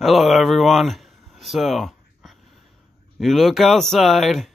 Hello, everyone. So, you look outside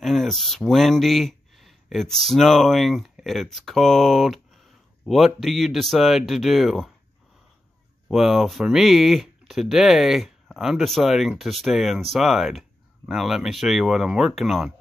and it's windy, it's snowing, it's cold. What do you decide to do? Well, for me, today, I'm deciding to stay inside. Now, let me show you what I'm working on.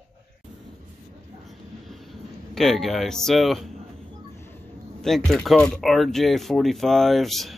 Okay, guys, so I think they're called RJ45s.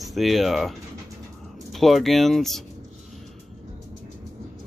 It's the uh, plug-ins.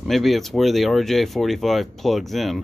Maybe it's where the RJ45 plugs in.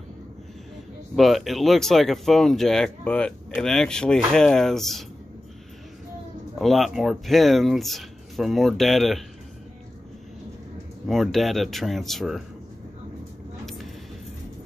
But it looks like a phone jack, but it actually has a lot more pins for more data more data transfer.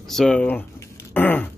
So to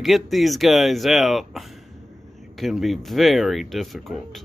get these guys out can be very difficult.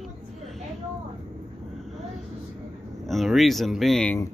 And the reason being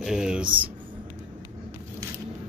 is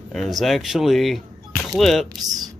there's actually clips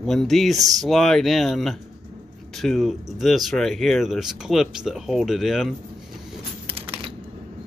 when these slide in to this right here there's clips that hold it in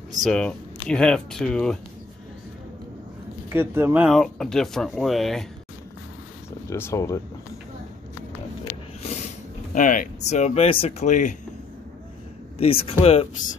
so you have to get them out a different way. Just hold it. All right, so basically these clips,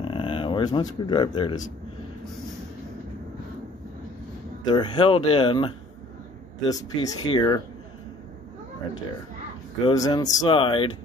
uh, where's my screwdriver? There it is. They're held in this piece here, right there, goes inside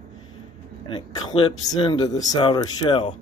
and it clips into this outer shell.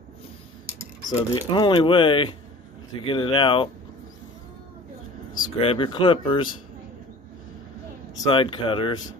So the only way to get it out is grab your clippers, side cutters.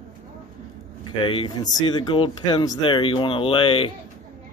Okay, you can see the gold pins there. You want to lay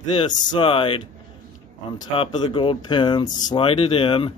this side on top of the gold pins, slide it in,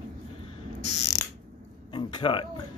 and cut.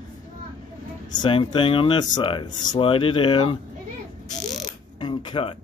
Same thing on this side. Slide it in and cut.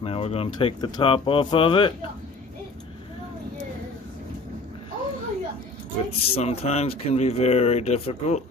Now we're going to take the top off of it. Which sometimes can be very difficult.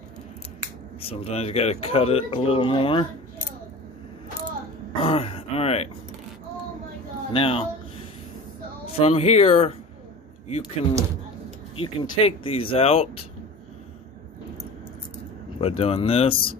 Sometimes you got to cut it a little more. All right. Now, from here, you can you can take these out by doing this,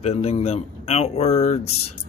bending them outwards.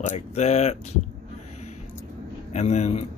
Like that. And then,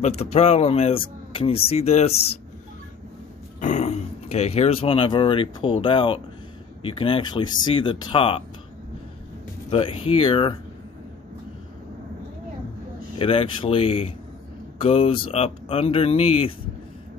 but the problem is, can you see this? okay, here's one I've already pulled out. You can actually see the top. But here, it actually goes up underneath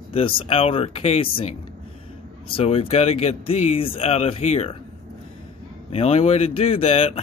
this outer casing. So we've got to get these out of here. The only way to do that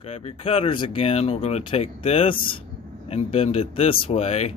Grab your cutters again. We're going to take this and bend it this way.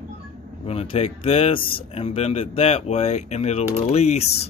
We're going to take this and bend it that way and it'll release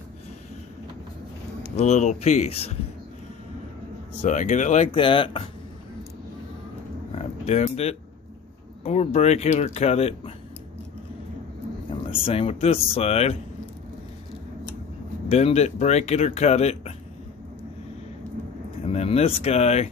the little piece. So I get it like that. I bend it or break it or cut it. And the same with this side. Bend it, break it, or cut it. And then this guy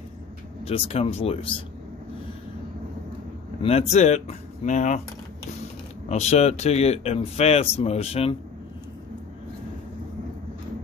just comes loose. And that's it. Now, I'll show it to you in fast motion.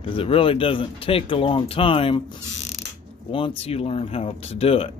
Because it really doesn't take a long time once you learn how to do it.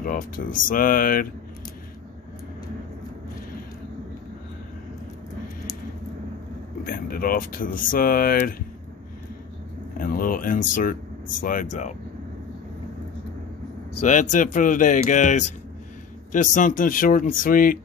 it off to the side. Bend it off to the side. And a little insert slides out. So that's it for today, guys. Just something short and sweet.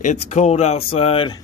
It's cold outside,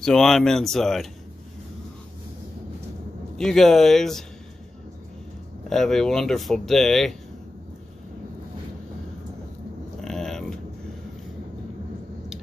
so I'm inside. You guys have a wonderful day.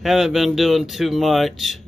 Haven't been doing too much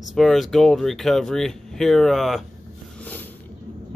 as far as gold recovery. Here, uh,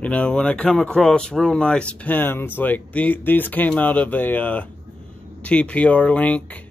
you know, when I come across real nice pins, like the, these came out of a uh, TPR link.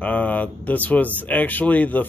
Uh, this was actually the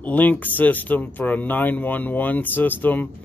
link system for a 911 system.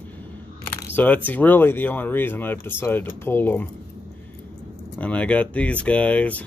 So that's really the only reason I've decided to pull them. And I got these guys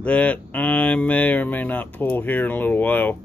that I may or may not pull here in a little while.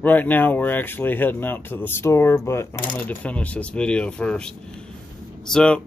Right now we're actually heading out to the store, but I wanted to finish this video first. So,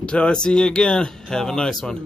until I see you again, have a nice one.